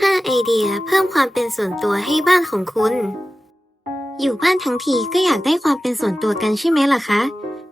5 ไอเดียเพิ่มความเป็นส่วนตัวให้บ้านของคุณ อยู่บ้านทั้งทีก็อยากได้ความเป็นส่วนตัวกันใช่ไหมล่ะคะ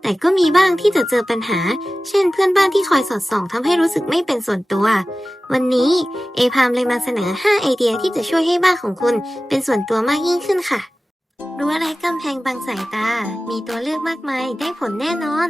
แต่ก็มีบ้างที่จะเจอปัญหา เช่น เพื่อนบ้านที่คอยสอดส่องทำให้รู้สึกไม่เป็นส่วนตัว วันนี้เอพามเลยมาเสนอ 5 ไอเดียที่จะช่วยให้บ้านของคุณเป็นส่วนตัวมากยิ่งขึ้นค่ะ รั้วไรกำแพงบังสายตา มีตัวเลือกมากมายได้ผลแน่นอน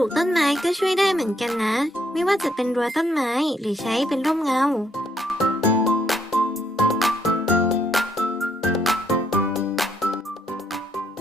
ลูกต้นไม้ก็ช่วยได้เหมือนกันนะ ไม่ว่าจะเป็นรั้วต้นไม้หรือใช้เป็นร่มเงา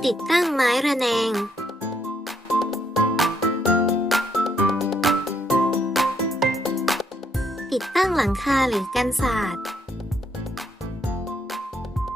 ติดตั้งไม้ระแนง ติดตั้งหลังคาหรือกันศาสตร์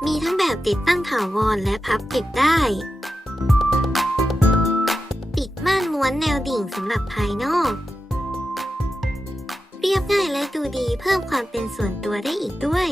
มีทั้งแบบติดตั้งถาวรและพับปิดได้ ม้วนแนวดิ่งสำหรับภายนอก เรียบง่ายและดูดีเพิ่มความเป็นส่วนตัวได้อีกด้วย